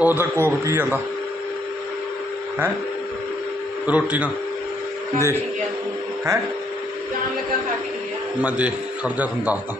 ਉਧਰ ਕੋਕ ਪੀ ਜਾਂਦਾ। ਹੈ? ਰੋਟੀ ਨਾਲ। ਦੇਖ। ਹੈ? ਜਾਣ ਲੱਗਾ ਖਾ ਕੇ ਗਿਆ ਮੈਂ ਦੇਖ ਖੜ ਜਾ ਤੁਹਾਨੂੰ ਦੱਸਦਾ।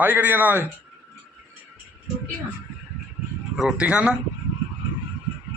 ਆਈ ਕਰੀਏ ਨਾ ਓਏ ਰੋਟੀ ਖਾਣਾ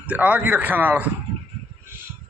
ਤੇ ਆਹ ਕੀ ਰੱਖਿਆ ਨਾਲ?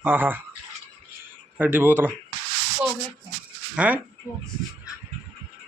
ਆਹਾ। ਐਡੀ ਬੋਤਲ। ਹੈ?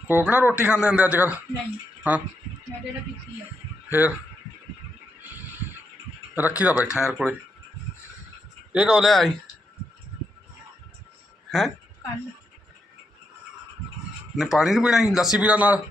ਕੋਕ ਨਾਲ ਰੋਟੀ ਖਾਂਦੇ ਹੁੰਦੇ ਅੱਜ ਕੱਲ ਨਹੀਂ। ਹਾਂ। ਮੈਂ ਜਿਹੜਾ ਪੀਤੀ ਆ। ਫੇਰ? ਰੱਖੀ ਦਾ ਬੈਠਾ ਯਾਰ ਕੋਲੇ। ਇਹ ਕੋ ਲੈ ਆਈ? ਹੈ? ਕੱਲ ਨੇ ਪਾਣੀ ਨਹੀਂ ਪੀਣਾ ਸੀ ਲੱਸੀ ਪੀਣਾ ਨਾਲ?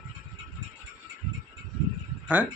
ਹੈ?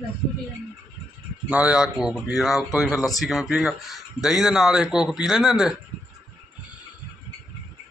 ਲੱਸੀ ਪੀ ਲੈਣੀ ਨਾਲੇ ਆ ਕੋਕ ਪੀਣਾ ਉੱਤੋਂ ਦੀ ਫਿਰ ਲੱਸੀ ਕਿਵੇਂ ਪੀਏਗਾ? ਦਹੀਂ ਦੇ ਨਾਲ ਇਹ ਕੋਕ ਪੀ ਲੈਂਦੇ ਹੁੰਦੇ?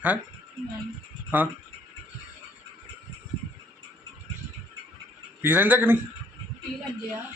ਹੈ? ਨਹੀਂ। ਹਾਂ। ਪੀ ਲੈਂਦੇ ਕਿ ਨਹੀਂ? ਪੀ ਲੈਂਦੇ ਆ।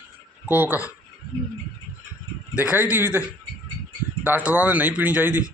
ਕੋਕ। ਦੇਖਿਆ ਹੀ ਟੀਵੀ ਤੇ? ਡਾਕਟਰਾਂ ਨੇ ਨਹੀਂ ਪੀਣੀ ਚਾਹੀਦੀ।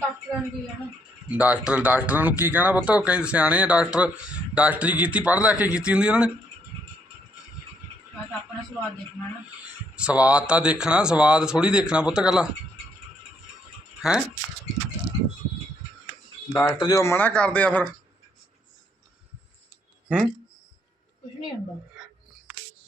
ਡਾਕਟਰਾਂ ਨਾ। ਡਾਕਟਰ ਡਾਕਟਰਾਂ ਨੂੰ ਕੀ ਕਹਿਣਾ ਪਤਾ? ਉਹ ਕਹਿੰਦੇ ਸਿਆਣੇ ਆ ਡਾਕਟਰ ਡਾਕਟਰੀ ਕੀਤੀ ਪੜ੍ਹ ਲੈ ਕੇ ਕੀਤੀ ਹੁੰਦੀ ਉਹਨਾਂ ਨੇ। ਮੈਂ ਤਾਂ ਆਪਣਾ ਸਵਾਦ ਦੇਖਣਾ ਨਾ। ਸਵਾਦ ਤਾਂ ਦੇਖਣਾ ਸਵਾਦ ਥੋੜੀ ਦੇਖਣਾ ਪੁੱਤ ਗੱਲਾਂ ਹੈ? ਡਾਕਟਰ ਜੋ ਮਨਾ ਕਰਦੇ ਆ ਫਿਰ। ਹੂੰ? ਕੁਝ ਨਹੀਂ ਹੁੰਦਾ।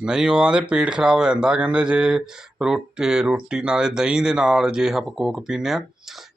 ਨਹੀਂ ਉਹ ਆਂਦੇ ਪੇਟ ਖਰਾਬ ਹੋ ਜਾਂਦਾ ਕਹਿੰਦੇ ਜੇ ਰੋਟੀ ਰੋਟੀ ਨਾਲੇ ਦਹੀਂ ਦੇ ਨਾਲ ਜੇ ਆਪਾਂ ਕੋਕ ਪੀਨੇ ਆ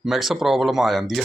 ਮਿਕਸ ਪ੍ਰੋਬਲਮ ਆ ਜਾਂਦੀ ਆ।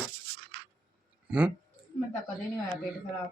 ਹੂੰ? ਮੈਂ ਤਾਂ ਕਦੇ ਨਹੀਂ ਹੋਇਆ ਪੇਟ ਖਰਾਬ।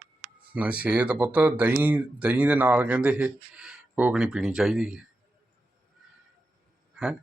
ਨਾ ਸਿਹਤ ਪੁੱਤ ਦਹੀਂ ਦਹੀਂ ਦੇ ਨਾਲ ਕਹਿੰਦੇ ਇਹ ਕੋਕ ਨਹੀਂ ਪੀਣੀ ਚਾਹੀਦੀ। ਹੈ? ਆ।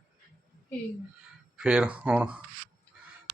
ਫੇਰ ਹੁਣ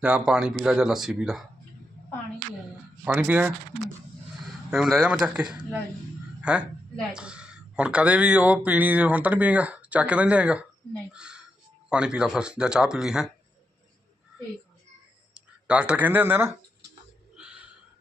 ਜਾਂ ਪਾਣੀ ਪੀ ਲੈ ਜਾਂ ਲੱਸੀ ਪੀ ਲੈ। ਪਾਣੀ ਪੀ ਲੈਣਾ ਪਾਣੀ ਪੀਣਾ ਇਹਨੂੰ ਲੈ ਜਾ ਮੈਂ ਚੱਕ ਕੇ। ਲੈ ਹੈ? ਲੈ ਜਾਓ ਹੁਣ ਕਦੇ ਵੀ ਉਹ ਪੀਣੀ ਹੁਣ ਤਾਂ ਨਹੀਂ ਪੀਏਗਾ? ਚੱਕ ਕੇ ਤਾਂ ਨਹੀਂ ਲਿਆਏਗਾ? ਨਹੀਂ। ਪਾਣੀ ਪੀ ਲੈ ਫਿਰ ਜਾਂ ਚਾਹ ਪੀ ਲਈ ਹੈ? ਠੀਕ ਆ। ਡਾਕਟਰ ਕਹਿੰਦੇ ਹੁੰਦੇ ਨਾ?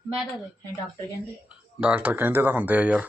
ਮੈਂ ਤਾਂ ਦੇਖਿਆ ਡਾਕਟਰ ਕਹਿੰਦੇ। ਡਾਕਟਰ ਕਹਿੰਦੇ ਤਾਂ ਹੁੰਦੇ ਆ ਯਾਰ।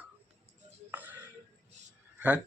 ਹੈ?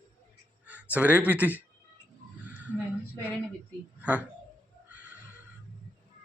ਸਵੇਰੇ ਵੀ ਪੀਤੀ? ਨਹੀਂ ਸਵੇਰੇ ਨਹੀਂ ਪੀਤੀ। ਹੈ?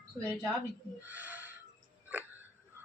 ਸਵੇਰੇ ਚਾਹ ਪੀਤੀ।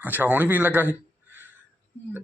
ਅੱਛਾ ਹੁਣ ਹੀ ਪੀਣ ਲੱਗਾ ਸੀ? ਹਮ,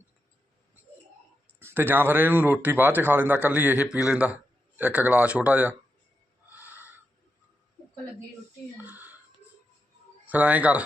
ਤੇ ਜਾਂ ਫਿਰ ਇਹਨੂੰ ਰੋਟੀ ਬਾਅਦ ਚ ਖਾ ਲੈਂਦਾ ਕੱਲੀ ਇਹ ਪੀ ਲੈਂਦਾ ਇੱਕ ਗਲਾਸ ਛੋਟਾ ਜਿਹਾ। ਫਿਰ ਐਂ ਕਰ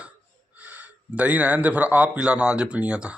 ਦਹੀਂ ਰਹਿਣ ਦੇ ਫਿਰ ਆਹ ਪੀਲਾ ਨਾਲ ਜੇ ਪੀਣੀ ਆ ਤਾਂ।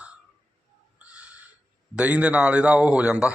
ਦਹੀਂ ਦੇ ਨਾਲ ਇਹਦਾ ਉਹ ਹੋ ਜਾਂਦਾ।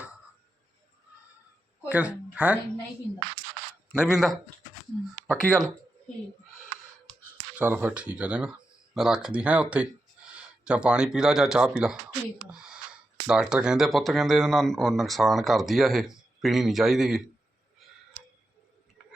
ਕੋਈ ਕਿ- ਹੈਂ? ਨਹੀਂ- ਪੀਂਦਾ। ਨਹੀਂ ਪੀਂਦਾ? ਪੱਕੀ ਗੱਲ? ਚਲ ਫਿਰ ਠੀਕ ਆ ਚੰਗਾ। ਮੈਂ ਰੱਖਦੀ ਹੈ ਉੱਥੇ ਜਾਂ ਪਾਣੀ ਪੀ ਲਾ ਜਾਂ ਚਾਹ ਪੀ ਲਾ। ਠੀਕ ਆ। ਡਾਕਟਰ ਕਹਿੰਦੇ ਪੁੱਤ ਕਹਿੰਦੇ ਇਹਦੇ ਨਾਲ ਉਹ ਨੁਕਸਾਨ ਕਰਦੀ ਆ ਇਹ ਪੀਣੀ ਨਹੀਂ ਚਾਹੀਦੀ ਗੀ।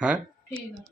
ਹੈ? ਠੀਕ ਆ।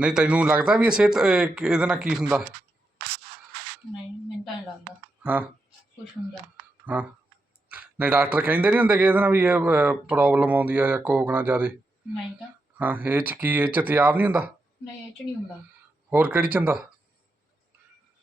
ਨਹੀਂ ਤੈਨੂੰ ਲੱਗਦਾ ਵੀ ਇਹ ਸਿਹਤ ਇਹ ਕਿ- ਇਹਦੇ ਨਾਲ ਕੀ ਹੁੰਦਾ? ਨਹੀਂ ਮੈਨੂੰ ਤਾਂ ਨਹੀਂ ਲੱਗਦਾ। ਹਾਂ। ਕੁਛ ਹੁੰਦਾ। ਹਾਂ। ਨਹੀਂ ਡਾਕਟਰ ਕਹਿੰਦੇ ਨਹੀਂ ਹੁੰਦੇ ਕਿ ਇਹਦੇ ਨਾਲ ਵੀ ਇਹ ਪ੍ਰੋਬਲਮ ਆਉਂਦੀ ਆ ਜਾਂ ਕੋਕ ਨਾਲ ਜ਼ਿਆਦੇ? ਨਹੀਂ ਤਾਂ। ਹਾਂ ਇਹ ਚ ਕੀ ਇਹ ਚ ਤਿਆਬ ਨਹੀਂ ਹੁੰਦਾ? ਨਹੀਂ ਇਹ ਚ ਨਹੀਂ ਹੁੰਦਾ। ਹੋਰ ਕਿਹੜੀ ਚ ਹੁੰਦਾ?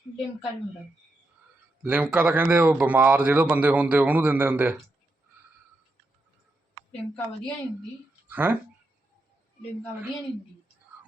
ਲਿਮਕਾ ਨਹੀਂ ਹੁੰਦਾ। ਲਿਮਕਾ ਤਾਂ ਕਹਿੰਦੇ ਉਹ ਬਿਮਾਰ ਜਿਹੜੇ ਬੰਦੇ ਹੁੰਦੇ ਉਹਨੂੰ ਦਿੰਦੇ ਹੁੰਦੇ ਆ। ਲਿਮਕਾ ਵਧੀਆ ਨਹੀਂ ਹੁੰਦੀ। ਹੈ? ਲਿਮਕਾ ਵਧੀਆ ਨਹੀਂ ਹੁੰਦੀ।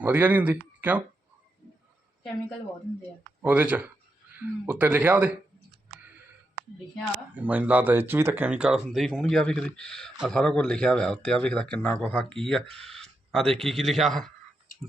ਵਧੀਆ ਨਹੀਂ ਹੁੰਦੀ। ਕਿਉਂ? ਕੈਮੀਕਲ ਬਹੁਤ ਹੁੰਦੇ ਆ। ਉਹਦੇ ਚ? ਉੱਤੇ ਲਿਖਿਆ ਉਹਦੇ? ਲਿਖਿਆ ਵਾ। ਮੈਨੂੰ ਲੱਗਦਾ ਇਹ ਚ ਵੀ ਤਾਂ ਕੈਮੀਕਲ ਹੁੰਦੇ ਹੀ ਹੋਣਗੇ ਆ ਵੇਖਦੇ ਆ ਸਾਰਾ ਕੁਝ ਲਿਖਿਆ ਹੋਇਆ ਉੱਤੇ ਆ ਵੇਖਦਾ ਕਿੰਨਾ ਕੁ ਆ ਕੀ ਆ। ਆ ਦੇਖ ਕੀ ਕੀ ਲਿਖਿਆ ਆ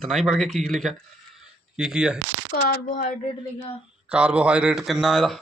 ਪੜ੍ਹ ਕੇ ਕੀ ਕੀ ਲਿਖਿਆ। ਕੀ ਕੀ ਆ ਇਹ? ਕਾਰਬੋਹਾਈਡਰੇਟ ਲਿਖਿਆ। ਕਾਰਬੋਹਾਈਡਰੇਟ ਕਿੰਨਾ ਇਹਦਾ?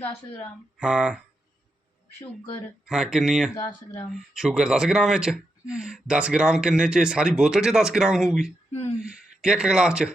10 ਗ੍ਰਾਮ। ਹਾਂ। ਸ਼ੂਗਰ। ਹਾਂ ਕਿੰਨੀ ਆ? 10 ਗ੍ਰਾਮ। ਸ਼ੂਗਰ 10 ਗ੍ਰਾਮ ਵਿੱਚ? ਹੂੰ। 10 ਗ੍ਰਾਮ ਕਿੰਨੇ ਚ? ਸਾਰੀ ਬੋਤਲ ਚ 10 ਗ੍ਰਾਮ ਹੋਊਗੀ? ਹੂੰ। ਕਿ ਇੱਕ ਗਲਾਸ ਚ?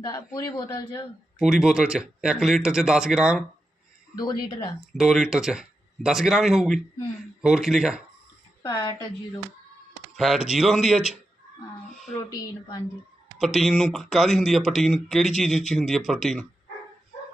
ਦਾ ਪੂਰੀ ਬੋਤਲ ਚ। ਪੂਰੀ ਬੋਤਲ ਚ। 1 ਲੀਟਰ ਚ 10 ਗ੍ਰਾਮ? 2 ਲੀਟਰ ਆ। 2 ਲੀਟਰ ਚ। 10 ਗ੍ਰਾਮ ਹੀ ਹੋਊਗੀ? ਹੂੰ। ਹੋਰ ਕੀ ਲਿਖਿਆ? ਫੈਟ 0 ਫੈਟ ਜ਼ੀਰੋ ਹੁੰਦੀ ਇਹ ਚ? ਪ੍ਰੋਟੀਨ 5 ਪ੍ਰੋਟੀਨ ਨੂੰ ਕਾਹਦੀ ਹੁੰਦੀ ਆ? ਪ੍ਰੋਟੀਨ ਕਿਹੜੀ ਚੀਜ਼ ਵਿੱਚ ਹੁੰਦੀ ਆ ਪ੍ਰੋਟੀਨ?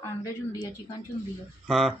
ਅੰਡੇ ਚ ਹੁੰਦੀ ਆ ਚਿਕਨ ਚ ਹੁੰਦੀ ਆ। ਹਾਂ।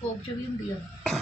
ਕੋਕ ਚ ਵੀ ਹੁੰਦੀ ਆ।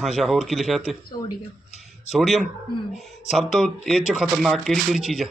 ਅੱਛਾ ਹੋਰ ਕੀ ਲਿਖਿਆ ਤੇ ਸੋਡੀਅਮ। ਸੋਡੀਅਮ? ਹੂੰ। ਸਭ ਤੋਂ ਇਹ ਚ ਖਤਰਨਾਕ ਕਿਹੜੀ ਕਿਹੜੀ ਚੀਜ਼ ਆ?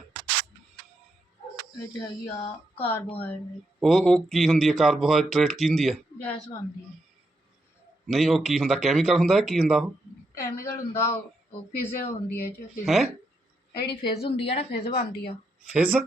ਇਹ ਚ ਹੈਗੀ ਆ ਕਾਰਬੋਹਾਈਡਰੇਟ। ਉਹ ਉਹ ਕੀ ਹੁੰਦੀ ਹੈ ਕਾਰਬੋਹਾਈਡਰੇਟ ਕੀ ਹੁੰਦੀ ਹੈ ਗੈਸ ਬਣਦੀ ਆ। ਨਹੀਂ ਉਹ ਕੀ ਹੁੰਦਾ? ਕੈਮੀਕਲ ਹੁੰਦਾ ਹੈ ਕੀ ਹੁੰਦਾ ਉਹ? ਕੈਮੀਕਲ ਹੁੰਦਾ ਉਹ- ਫਿਜ਼ ਹੁੰਦੀ ਹੈ ਇਹ ਚ fizz। ਹੈ? ਜਿਹੜੀ ਫਿਜ਼ ਹੁੰਦੀ ਆ ਨਾ ਫਿਜ਼ ਬਣਦੀ ਆ। ਫਿਜ਼?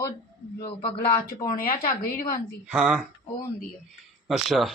ਉਹ ਜੋ ਆਪਾਂ ਪਾਉਣੇ ਆ ਝੱਗ ਜਿਹੜੀ ਬਣਦੀ। ਹਾਂ। ਉਹ ਹੁੰਦੀ ਆ। ਅੱਛਾ।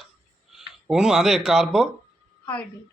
ਉਹਨੂੰ ਆਂਦੇ ਕਾਰਬੋ? ਹਾਈਡਰੇਟ।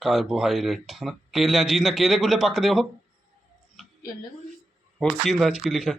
ਕਾਰਬੋਹਾਈਡਰੇਟ ਹਨਾ? ਕੇਲਿਆਂ ਜੀ ਨਾ ਕੇਲੇ ਗੁੱਲੇ ਪੱਕਦੇ ਉਹ? ਕੇਲੇ ਗੁੱਲੇ ਹੋਰ ਕੀ ਹੁੰਦਾ ਅੱਜ ਕੀ ਲਿਖਿਆ?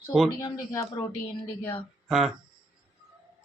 ਸੋਡੀਅਮ ਲਿਖਿਆ ਪ੍ਰੋਟੀਨ ਲਿਖਿਆ। ਹਾਂ।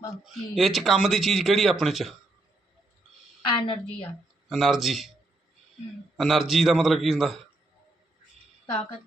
ਬਾਕੀ ਇਹ ਚ ਕੰਮ ਦੀ ਚੀਜ਼ ਕਿਹੜੀ ਆਪਣੇ ਚ? એનર્ਜੀ ਆ। એનર્ਜੀ એનર્ਜੀ ਦਾ ਮਤਲਬ ਕੀ ਹੁੰਦਾ? ਤਾਕਤ।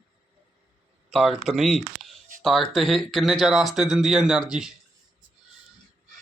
ਤਾਕਤ ਨਹੀਂ। ਤਾਕਤ ਇਹ ਕਿੰਨੇ ਚਾਰ ਆਸਤੇ ਦਿੰਦੀ ਹੈ એનર્ਜੀ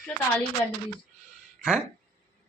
44 ਕੈਲਰੀਜ਼ ਹੈ?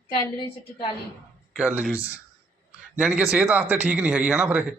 ਕੈਲਰੀਜ਼ 44 ਕੈਲਰੀਜ਼ ਯਾਨੀ ਕਿ ਸਿਹਤ ਵਾਸਤੇ ਠੀਕ ਨਹੀਂ ਹੈਗੀ ਹਨਾ ਫਿਰ ਇਹ?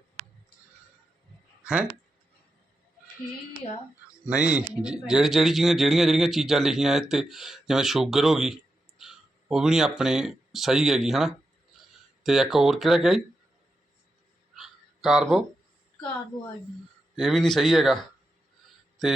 ਹੈ? ਠੀਕ ਆ। ਨਹੀਂ ਜਿਹੜੀ ਜਿਹੜੀ ਚੀਜ਼ਾਂ ਜਿਹੜੀਆਂ ਜਿਹੜੀਆਂ ਚੀਜ਼ਾਂ ਲਿਖੀਆਂ ਇੱਥੇ ਜਿਵੇਂ ਸ਼ੂਗਰ ਹੋ ਗਈ ਉਹ ਵੀ ਨਹੀਂ ਆਪਣੇ ਸਹੀ ਹੈਗੀ ਹਨਾ? ਤੇ ਇੱਕ ਹੋਰ ਕਿਹੜਾ ਕਿਹਾ ਜੀ? ਕਾਰਬੋ ਕਾਰਬੋਹਾਈਡਰੇਟ ਇਹ ਵੀ ਨਹੀਂ ਸਹੀ ਹੈਗਾ। ਤੇ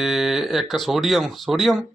ਇੱਕ ਸੋਡੀਅਮ ਸੋਡੀਅਮ?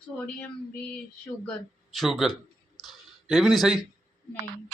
ਸੋਡੀਅਮ ਵੀ ਸ਼ੂਗਰ। ਸ਼ੂਗਰ। ਇਹ ਵੀ ਨਹੀਂ ਸਹੀ? ਨਹੀਂ।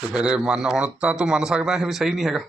ਤੇ ਫਿਰ ਇਹ ਮੰਨ ਹੁਣ ਤਾਂ ਤੂੰ ਮੰਨ ਸਕਦਾ ਇਹ ਵੀ ਸਹੀ ਨਹੀਂ ਹੈਗਾ।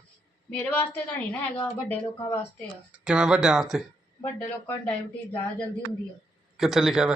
ਮੇਰੇ ਵਾਸਤੇ ਤਾਂ ਨਹੀਂ ਨਾ ਹੈਗਾ ਵੱਡੇ ਲੋਕਾਂ ਵਾਸਤੇ ਆ। ਕਿਵੇਂ ਵੱਡਿਆਂ ਵਾਸਤੇ? ਵੱਡੇ ਲੋਕਾਂ ਨੂੰ ਡਾਇਬੀਟੀਜ਼ ਜ਼ਿਆਦਾ ਜਲਦੀ ਹੁੰਦੀ ਆ। ਕਿੱਥੇ ਲਿਖਿਆ ਵਾ?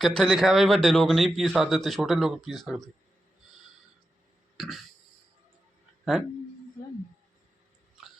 ਕਿੱਥੇ ਲਿਖਿਆ ਵਾ ਵੀ ਵੱਡੇ ਲੋਕ ਨਹੀਂ ਪੀ ਸਕਦੇ ਤੇ ਛੋਟੇ ਲੋਕ ਪੀ ਸਕਦੇ? ਹੈ?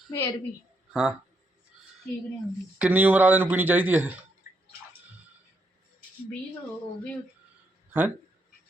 ਫੇਰ ਵੀ। ਹਾਂ। ਠੀਕ ਨਹੀਂ ਹੁੰਦੀ। ਕਿੰਨੀ ਉਮਰ ਵਾਲੇ ਨੂੰ ਪੀਣੀ ਚਾਹੀਦੀ ਹੈ 20 ਹੋ ਗਈ। ਹੈ?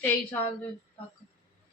23 ਸਾਲ ਦੇ ਤੱਕ।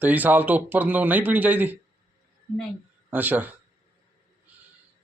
23 ਸਾਲ ਤੋਂ ਉੱਪਰ ਨੂੰ ਨਹੀਂ ਪੀਣੀ ਚਾਹੀਦੀ? ਨਹੀਂ। ਅੱਛਾ।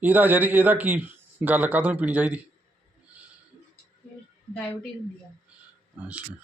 ਇਹਦਾ ਜਿਹੜੀ ਇਹਦਾ ਕੀ ਗੱਲ ਨਹੀਂ ਪੀਣੀ ਚਾਹੀਦੀ? ਹੁੰਦੀ ਆ। ਅੱਛਾ।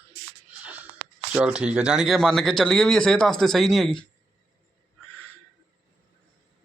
ਚਲ ਠੀਕ ਹੈ ਜਾਣੀ ਕਿ ਮੰਨ ਕੇ ਚੱਲੀਏ ਵੀ ਇਹ ਸਿਹਤ ਵਾਸਤੇ ਸਹੀ ਨਹੀਂ ਹੈਗੀ।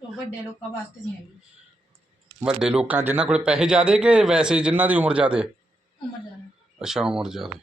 ਉਹ ਵੱਡੇ ਲੋਕਾਂ ਵਾਸਤੇ ਨਹੀਂ ਹੈਗੀ। ਵੱਡੇ ਲੋਕਾਂ ਜਿਨ੍ਹਾਂ ਕੋਲ ਪੈਸੇ ਜ਼ਿਆਦੇ ਕਿ ਵੈਸੇ ਜਿਨ੍ਹਾਂ ਦੀ ਉਮਰ ਜ਼ਿਆਦੇ? ਹੈ? ਉਮਰ ਜ਼ਿਆਦਾ। ਅੱਛਾ ਉਮਰ ਜ਼ਿਆਦੇ।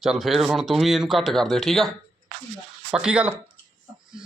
ਚੱਲ ਫੇਰ ਹੁਣ ਤੂੰ ਵੀ ਇਹਨੂੰ ਘੱਟ ਕਰ ਦੇ ਠੀਕ ਆ? ਠੀਕ ਆ। ਪੱਕੀ ਗੱਲ? ਪੱਕੀ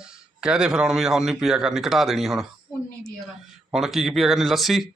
ਕਹਿ ਦੇ ਫਿਰ ਹੁਣ ਵੀ ਹੁਣ ਨਹੀਂ ਪੀਆ ਕਰਨੀ ਘਟਾ ਦੇਣੀ ਹੁਣ। 19 ਪੀਆ ਕਰਨੀ। ਹੁਣ ਕੀ ਕੀ ਪੀਆ ਕਰਨੀ ਲੱਸੀ?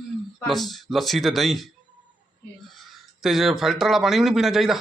ਹੂੰ ਪਾਣੀ। ਲੱਸ- ਲੱਸੀ ਤੇ ਦਹੀਂ। ਫੇਰ ਤੇ ਜੇ ਫਿਲਟਰ ਵਾਲਾ ਪਾਣੀ ਵੀ ਨਹੀਂ ਪੀਣਾ ਚਾਹੀਦਾ?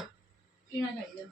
ਪੀਣਾ ਚਾਹੀਦਾ।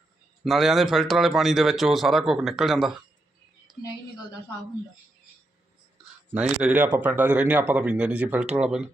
ਨਾਲੇ ਆਂਦੇ ਫਿਲਟਰ ਵਾਲੇ ਪਾਣੀ ਦੇ ਵਿੱਚ ਉਹ ਸਾਰਾ ਕੁਝ ਨਿਕਲ ਜਾਂਦਾ। ਨਹੀਂ ਨਿਕਲਦਾ ਸਾਫ਼ ਹੁੰਦਾ। ਨਹੀਂ ਤੇ ਜਿਹੜੇ ਆਪਾਂ ਪਿੰਡਾਂ 'ਚ ਰਹਿੰਦੇ ਹਾਂ, ਆਪਾਂ ਤਾਂ ਪੀਂਦੇ ਨਹੀਂ ਸੀ ਫਿਲਟਰ ਵਾਲਾ ਪਹਿਲਾਂ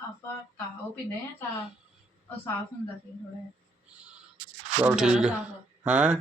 ਆਪਾਂ ਤਾਂ ਉਹ ਪੀਂਦੇ ਆ ਤਾਂ ਉਹ ਸਾਫ਼ ਹੁੰਦਾ ਫਿਰ ਥੋੜਾ ਚਲ ਠੀਕ ਹੈ। ਹੈਂ?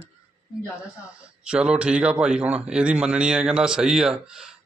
ਜ਼ਿਆਦਾ ਸਾਫ਼ ਹੈ ਚਲੋ ਠੀਕ ਆ ਭਾਈ ਹੁਣ ਇਹਦੀ ਮੰਨਣੀ ਹੈ ਕਹਿੰਦਾ ਸਹੀ ਆ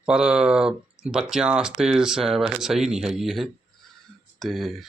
ਪਰ ਬੱਚਿਆਂ ਵਾਸਤੇ ਸ- ਵੈਸੇ ਸਹੀ ਨਹੀਂ ਹੈਗੀ ਇਹ। ਤੇ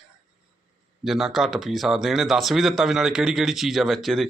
ਜਿੰਨਾ ਘੱਟ ਪੀ ਸਕਦੇ ਇਹਨੇ ਦੱਸ ਵੀ ਦਿੱਤਾ ਵੀ ਨਾਲੇ ਕਿਹੜੀ ਕਿਹੜੀ ਚੀਜ਼ ਆ ਵਿੱਚ ਇਹਦੇ।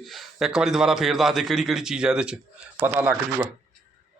ਇੱਕ ਵਾਰੀ ਦੁਬਾਰਾ ਫੇਰ ਦੱਸ ਦੇ ਕਿਹੜੀ ਕਿਹੜੀ ਚੀਜ਼ ਆ ਇਹਦੇ 'ਚ ਪਤਾ ਲੱਗ ਜੂਗਾ।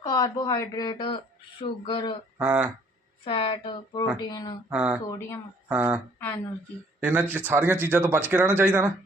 ਕਾਰਬੋਹਾਈਡਰੇਟ ਸ਼ੂਗਰ ਹਾਂ। ਫੈਟ ਪ੍ਰੋਟੀਨ ਹਾਂ। ਸੋਡੀਅਮ ਹਾਂ। ਐਨਰਜੀ। ਇਹਨਾਂ ਚ ਸਾਰੀਆਂ ਚੀਜ਼ਾਂ ਤੋਂ ਬਚ ਕੇ ਰਹਿਣਾ ਚਾਹੀਦਾ ਨਾ?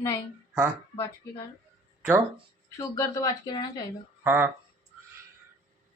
ਨਹੀਂ। ਹਾਂ। ਬਚ ਕੇ ਕਰ। ਕਿਉਂ? ਸ਼ੂਗਰ ਤੋਂ ਬਚ ਕੇ ਰਹਿਣਾ ਚਾਹੀਦਾ। ਹਾਂ।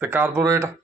ਤੇ ਕਾਰਬੋਹਾਈਡਰੇਟ?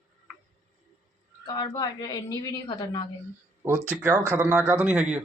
ਕਾਰਬੋਹਾਈਡਰੇਟ ਇੰਨੀ ਵੀ ਨਹੀਂ ਖਤਰਨਾਕ ਹੈ ਉਹ ਚ ਕਿਉਂ ਖਤਰਨਾਕ ਆ ਨਹੀਂ ਹੈਗੀ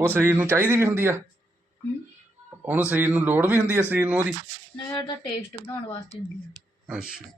ਉਹ? ਸਰੀਰ ਨੂੰ ਚਾਹੀਦੀ ਵੀ ਹੁੰਦੀ ਆ। ਉਹਨੂੰ ਸਰੀਰ ਨੂੰ ਲੋੜ ਵੀ ਹੁੰਦੀ ਹੈ ਸਰੀਰ ਨੂੰ ਉਹਦੀ? ਨਹੀਂ ਟੇਸਟ ਵਧਾਉਣ ਵਾਸਤੇ ਹੁੰਦੀ ਹੈ ਅੱਛਾ।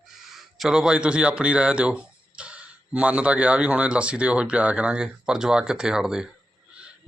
ਚਲੋ ਭਾਈ ਤੁਸੀਂ ਆਪਣੀ ਰਾਏ ਦਿਓ। ਮੰਨ ਤਾਂ ਗਿਆ ਵੀ ਹੁਣ ਲੱਸੀ ਤੇ ਉਹ ਹੀ ਪਿਆਇਆ ਕਰਾਂਗੇ ਪਰ ਜਵਾਕ ਕਿੱਥੇ ਹਟਦੇ?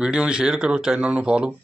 ਵੀਡੀਓ ਨੂੰ ਸ਼ੇਅਰ ਕਰੋ ਚੈਨਲ ਨੂੰ ਫੋਲੋ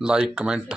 ਲਾਈਕ ਕਮੈਂਟ